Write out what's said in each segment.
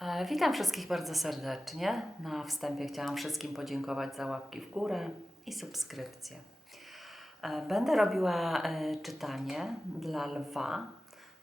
E, Witam wszystkich bardzo serdecznie. Na wstępie chciałam wszystkim podziękować za łapki w górę i subskrypcję. E, Będę robiła e, czytanie dla lwa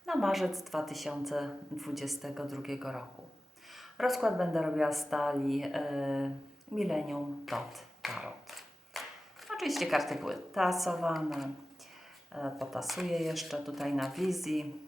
na marzec 2022 roku. Rozkład będę robiła e, Millennium Dot Tarot. Oczywiście karty były tasowane. Potasuję jeszcze tutaj na wizji.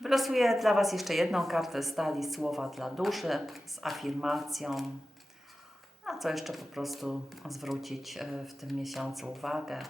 Wylosuję dla Was jeszcze jedną kartę stali Słowa dla duszy z afirmacją. Na co jeszcze po prostu zwrócić e, w tym miesiącu uwagę,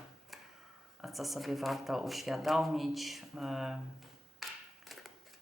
a co sobie warto uświadomić, e,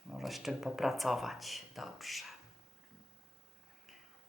może z czym popracować dobrze.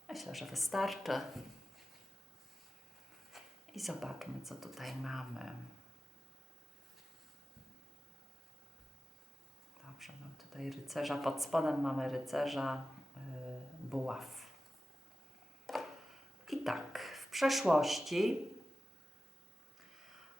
Myślę, że wystarczy. I zobaczmy, co tutaj mamy. Dobrze, mam tutaj rycerza. Pod spodem mamy rycerza yy, buław. I tak, w przeszłości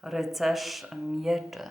rycerz mieczy.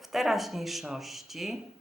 W teraźniejszości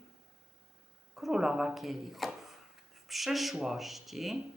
królowa kielichów. W przyszłości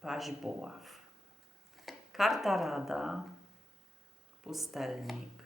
paź buław. Karta rada pustelnik.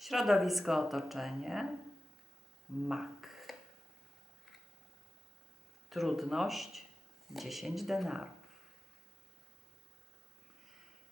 Środowisko, otoczenie, mak. Trudność 10 denarów.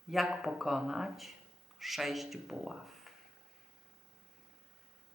Jak pokonać 6 buław.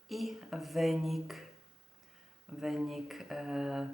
I wynik, wynik e,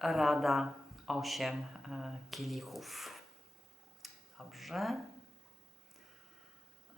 rada 8 e, kielichów. Dobrze.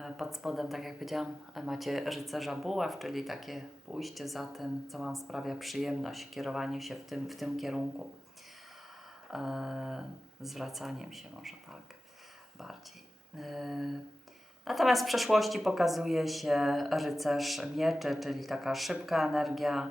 E, Pod spodem, tak jak powiedziałam, macie rycerza buław, czyli takie pójście za tym, co Wam sprawia przyjemność, kierowanie się w tym, w tym kierunku. E, zwracaniem się może tak bardziej. E, natomiast w przeszłości pokazuje się rycerz mieczy, czyli taka szybka energia,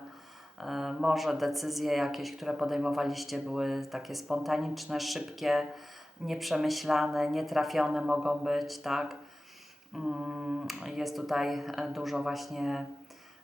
może decyzje jakieś, które podejmowaliście były takie spontaniczne, szybkie, nieprzemyślane, nietrafione mogą być, tak? Mm, Jest tutaj e, dużo właśnie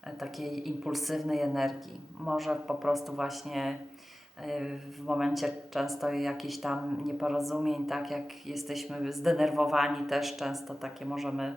e, takiej impulsywnej energii. Może po prostu właśnie e, w momencie często jakichś tam nieporozumień, tak jak jesteśmy zdenerwowani, też często takie możemy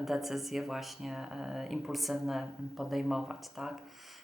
decyzje właśnie impulsywne podejmować, tak?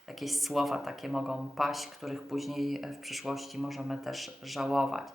Jakieś słowa takie mogą paść, których później w przyszłości możemy też żałować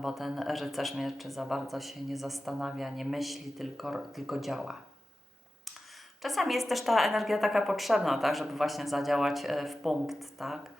bo ten rycerz mieczy za bardzo się nie zastanawia, nie myśli, tylko, tylko działa. Czasami jest też ta energia taka potrzebna, tak, żeby właśnie zadziałać e, w punkt, tak.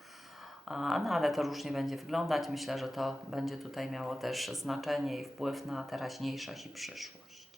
No ale to różnie będzie wyglądać. Myślę, że to będzie tutaj miało też znaczenie i wpływ na teraźniejszość i przyszłość.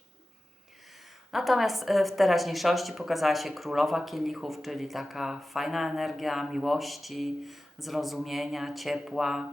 Natomiast e, w teraźniejszości pokazała się królowa kielichów, czyli taka fajna energia miłości, zrozumienia, ciepła,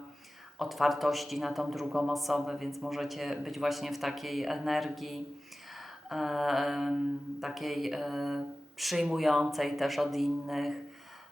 otwartości na tą drugą osobę, więc możecie być właśnie w takiej energii, takiej e, przyjmującej też od innych,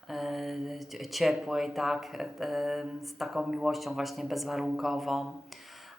e, cie- ciepłej, tak, e, z taką miłością właśnie bezwarunkową.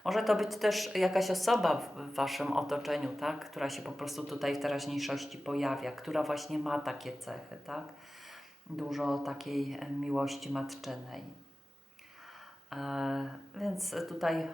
Może to być też jakaś osoba w- Waszym otoczeniu, tak, która się po prostu tutaj w teraźniejszości pojawia, która właśnie ma takie cechy, tak, dużo takiej miłości matczynej. E, Więc tutaj e,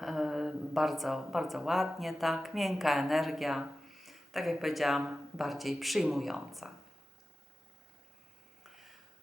bardzo, bardzo ładnie, tak, miękka energia, tak jak powiedziałam, bardziej przyjmująca.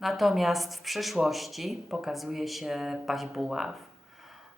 Natomiast w przyszłości pokazuje się paź buław.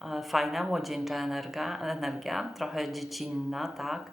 E, Fajna, młodzieńcza energia, energia, trochę dziecinna, tak.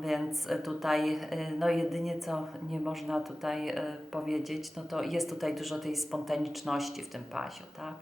Więc tutaj, no jedynie co nie można tutaj powiedzieć, no to jest tutaj dużo tej spontaniczności w tym paziu, tak.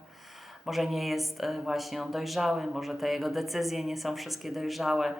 Może nie jest e, właśnie on dojrzały, może te jego decyzje nie są wszystkie dojrzałe,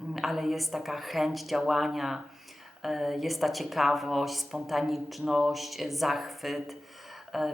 mm, ale jest taka chęć działania, e, jest ta ciekawość, spontaniczność, e, zachwyt,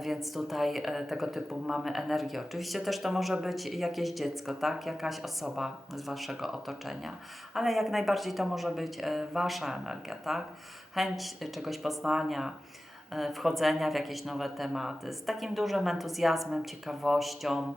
więc tutaj tego typu mamy energię. Oczywiście też to może być jakieś dziecko, tak? Jakaś osoba z Waszego otoczenia, ale jak najbardziej to może być Wasza energia, tak? Chęć czegoś poznania, wchodzenia w jakieś nowe tematy, z takim dużym entuzjazmem, ciekawością,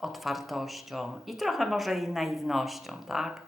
otwartością i trochę może i naiwnością, tak?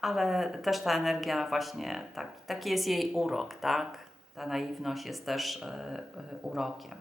ale też ta energia właśnie, tak, taki jest jej urok, tak? Ta naiwność jest też e, e, urokiem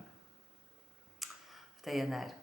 w tej energii.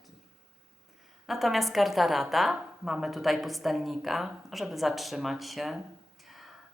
Natomiast karta rada, mamy tutaj pustelnika, żeby zatrzymać się.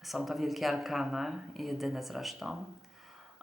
Są to wielkie arkany, jedyne zresztą.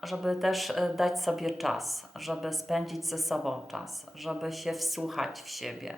Żeby też e, dać sobie czas, żeby spędzić ze sobą czas, żeby się wsłuchać w siebie,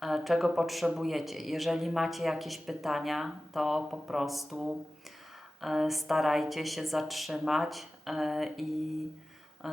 e, czego potrzebujecie. Jeżeli macie jakieś pytania, to po prostu e, starajcie się zatrzymać i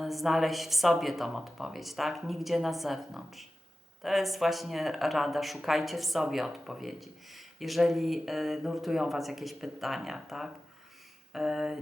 znaleźć w sobie tą odpowiedź, tak? Nigdzie na zewnątrz. To jest właśnie rada, szukajcie w sobie odpowiedzi. Jeżeli nurtują Was jakieś pytania, tak,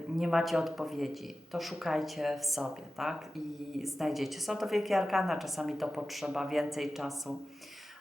nie macie odpowiedzi, to szukajcie w sobie, tak, i znajdziecie. Są to wielkie arkana, czasami to potrzeba więcej czasu,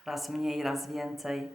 raz mniej, raz więcej,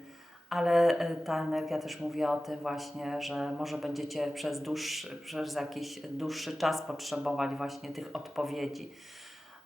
ale y, ta energia też mówi o tym właśnie, że może będziecie przez, dłuższy, przez jakiś dłuższy czas potrzebować właśnie tych odpowiedzi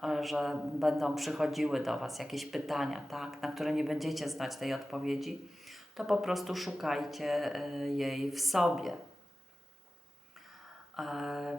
e, że będą przychodziły do Was jakieś pytania, tak, na które nie będziecie znać tej odpowiedzi, to po prostu szukajcie jej w sobie.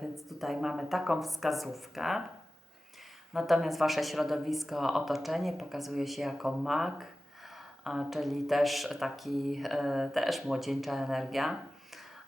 Więc tutaj mamy taką wskazówkę. Natomiast Wasze środowisko, otoczenie pokazuje się jako mag, a, czyli też taki, e, też młodzieńcza energia,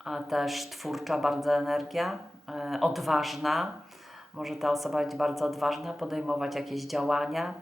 a też twórcza bardzo energia, e, odważna. Może ta osoba być bardzo odważna, podejmować jakieś działania,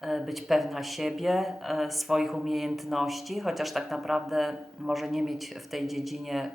e, być pewna siebie, swoich umiejętności, chociaż tak naprawdę może nie mieć w tej dziedzinie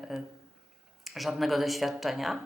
żadnego doświadczenia,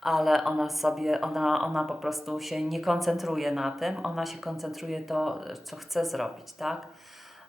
ale ona sobie, ona, ona po prostu się nie koncentruje na tym, ona się koncentruje to, co chce zrobić, tak?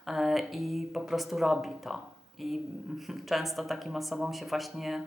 E, I po prostu robi to. I często takim osobom się właśnie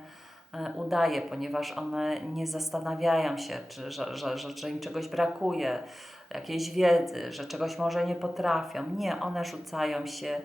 e, udaje, ponieważ one nie zastanawiają się, czy, że, że, że, że im czegoś brakuje, jakiejś wiedzy, że czegoś może nie potrafią. Nie, one rzucają się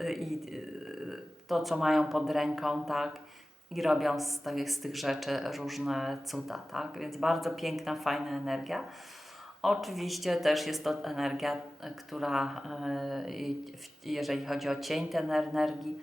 y, i y, to, co mają pod ręką, tak, i robią z tych, z tych rzeczy różne cuda, tak? Więc bardzo piękna, fajna energia. Oczywiście też jest to energia, e, która, e, jeżeli chodzi o cień tej energii,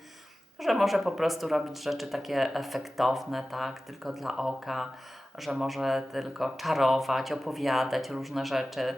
że może po prostu robić rzeczy takie efektowne, tak, tylko dla oka, że może tylko czarować, opowiadać różne rzeczy,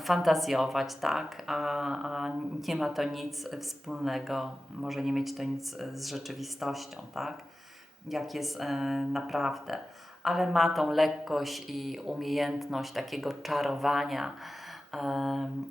fantazjować, tak, a, a nie ma to nic wspólnego, może nie mieć to nic z rzeczywistością, tak, jak jest e, naprawdę, ale ma tą lekkość i umiejętność takiego czarowania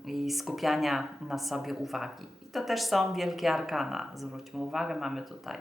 i skupiania na sobie uwagi. I to też są wielkie arkana. Zwróćmy uwagę, mamy tutaj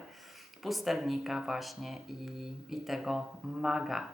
pustelnika właśnie i, i tego maga.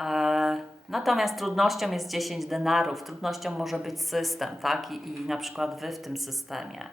E, natomiast trudnością jest 10 denarów. Trudnością może być system, tak? I, i na przykład wy w tym systemie.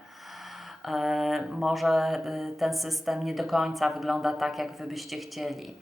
E, może y, ten system nie do końca wygląda tak, jak wy byście chcieli.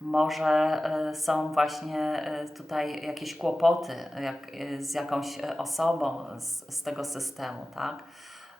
Może y, są właśnie y, tutaj jakieś kłopoty jak, z jakąś osobą z, z tego systemu, tak?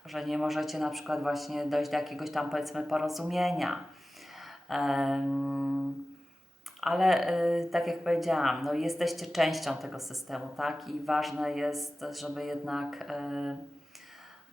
Że nie możecie na przykład właśnie dojść do jakiegoś tam powiedzmy porozumienia. Ale tak jak powiedziałam, no jesteście częścią tego systemu, tak? I ważne jest, żeby jednak,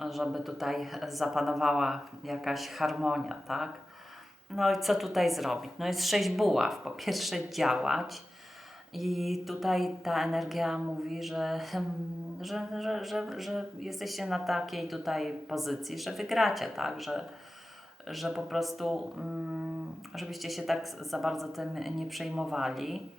żeby tutaj zapanowała jakaś harmonia, tak? No i co tutaj zrobić? No jest sześć buław. Po pierwsze działać i tutaj ta energia mówi, że, że, że, że, że jesteście na takiej tutaj pozycji, że wygracie, tak? Że, że po prostu, mm, żebyście się tak za bardzo tym nie przejmowali,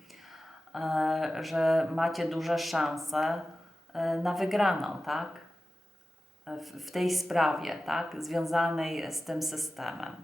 e, że macie duże szanse e, na wygraną, tak? W, tej sprawie, tak? Związanej z tym systemem.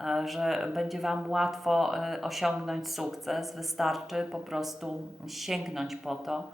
E, Że będzie Wam łatwo e, osiągnąć sukces, wystarczy po prostu sięgnąć po to,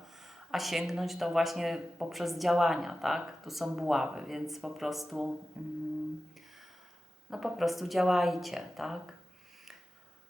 a sięgnąć to właśnie poprzez działania, tak? Tu są buławy, więc po prostu. Mm, no po prostu działajcie, tak?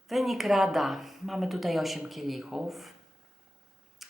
Wynik rada. Mamy tutaj 8 kielichów.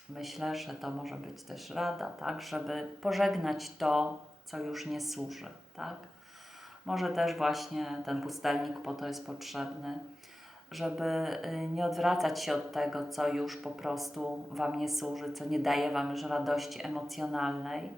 Myślę, że to może być też rada, tak? Żeby pożegnać to, co już nie służy, tak? Może też właśnie ten pustelnik po to jest potrzebny, żeby y, nie odwracać się od tego, co już po prostu Wam nie służy, co nie daje Wam już radości emocjonalnej,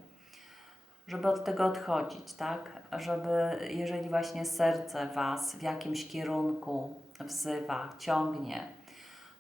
żeby od tego odchodzić, tak? Żeby, jeżeli właśnie serce Was w jakimś kierunku wzywa, ciągnie,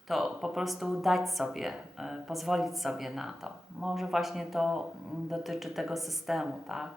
to po prostu dać sobie, e, pozwolić sobie na to. Może właśnie to dotyczy tego systemu, tak?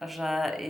Że y,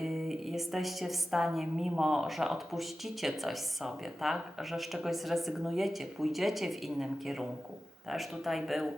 jesteście w stanie, mimo że odpuścicie coś sobie, tak? Że z czegoś zrezygnujecie, pójdziecie w innym kierunku. Też tutaj był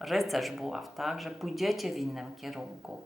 rycerz buław, tak? Że pójdziecie w innym kierunku.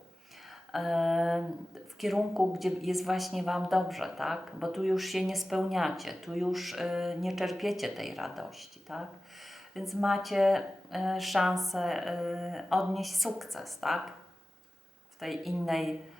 W kierunku, gdzie jest właśnie Wam dobrze, tak? Bo tu już się nie spełniacie, tu już e, nie czerpiecie tej radości, tak? Więc macie e, szansę e, odnieść sukces, tak? W tej innej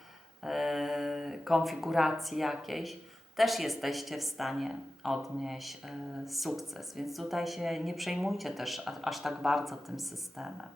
konfiguracji jakiejś też jesteście w stanie odnieść sukces, więc tutaj się nie przejmujcie też aż tak bardzo tym systemem.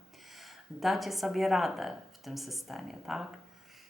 Dacie sobie radę w tym systemie, tak?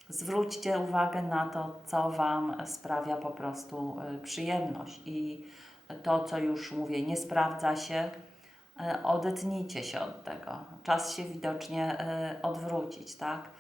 Zwróćcie uwagę na to, co Wam sprawia po prostu e, przyjemność i to, co już mówię, nie sprawdza się, e, odetnijcie się od tego. Czas się widocznie e, odwrócić, tak?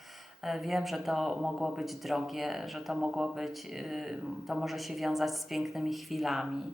Wiem, że to mogło być drogie, że to mogło być, y, to może się wiązać z pięknymi chwilami,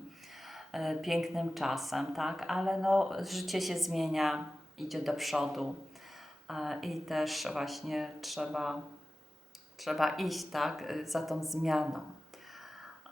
pięknym czasem, tak? Ale no, życie się zmienia, idzie do przodu i też właśnie trzeba, trzeba iść, tak? y, Za tą zmianą.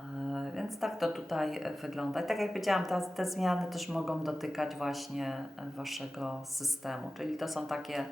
E, Więc tak to tutaj wygląda. I tak jak powiedziałam, te, te zmiany też mogą dotykać właśnie Waszego systemu, czyli to są takie,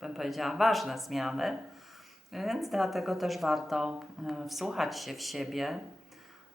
bym powiedziała, ważne zmiany, więc dlatego też warto e, wsłuchać się w siebie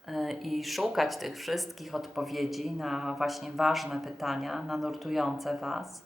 e, i szukać tych wszystkich odpowiedzi na właśnie ważne pytania, na nurtujące Was,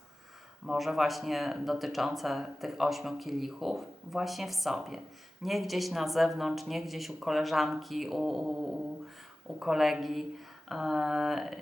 może właśnie dotyczące tych ośmiu kielichów, właśnie w sobie. Nie gdzieś na zewnątrz, nie gdzieś u koleżanki, u, u, u, kolegi, e,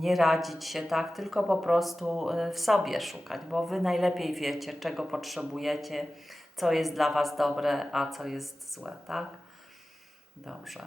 nie radzić się tak, tylko po prostu e, w sobie szukać, bo Wy najlepiej wiecie, czego potrzebujecie, co jest dla Was dobre, a co jest złe, tak? Dobrze.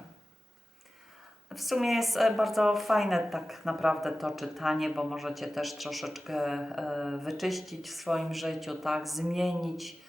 W sumie jest e, bardzo fajne tak naprawdę to czytanie, bo możecie też troszeczkę wyczyścić w swoim życiu, tak, zmienić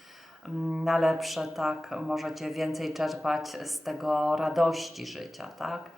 na lepsze, tak, możecie więcej czerpać z tego radości życia, tak.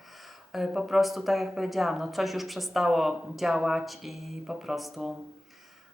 E, Po prostu, tak jak powiedziałam, no coś już przestało działać i po prostu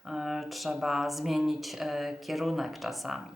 e, trzeba zmienić e, kierunek czasami.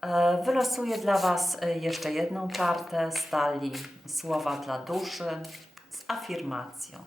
E, Wylosuję dla Was jeszcze jedną kartę stali słowa dla duszy z afirmacją.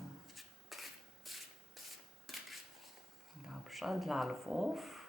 Dobrze, dla lwów.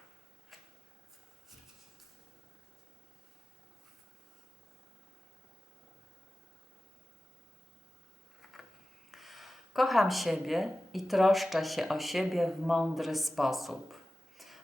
Kocham siebie i troszczę się o siebie w mądry sposób.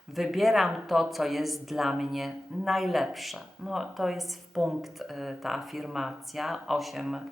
Wybieram to, co jest dla mnie najlepsze. No, to jest w punkt y, ta afirmacja, osiem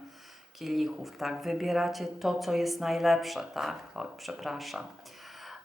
kielichów, tak? Wybieracie to, co jest najlepsze, tak? O, przepraszam.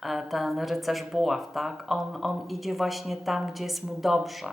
E, Ten rycerz buław, tak? On, on idzie właśnie tam, gdzie jest mu dobrze.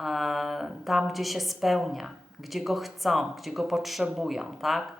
E, Tam, gdzie się spełnia, gdzie go chcą, gdzie go potrzebują, tak?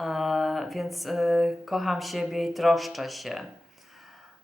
E, Więc y, kocham siebie i troszczę się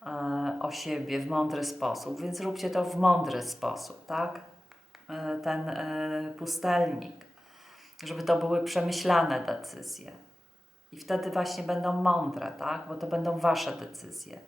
e, o siebie w mądry sposób, więc róbcie to w mądry sposób, tak? E, Ten e, pustelnik, żeby to były przemyślane decyzje. I wtedy właśnie będą mądre, tak? Bo to będą wasze decyzje.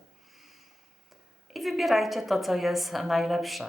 I wybierajcie to, co jest najlepsze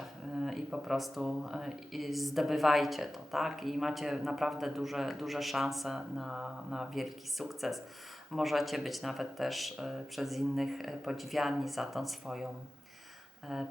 e, i po prostu i zdobywajcie to, tak? I macie naprawdę duże, duże szanse na, na wielki sukces. Możecie być nawet też e, przez innych podziwiani za tą swoją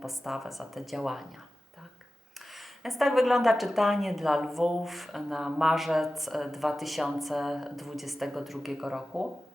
postawę, za te działania, tak? Więc tak wygląda czytanie dla lwów na marzec e, 2022 roku.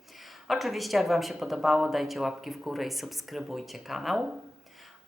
Oczywiście, jak Wam się podobało, dajcie łapki w górę i subskrybujcie kanał.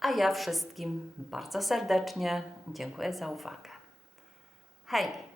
A ja wszystkim bardzo serdecznie dziękuję za uwagę. Hej!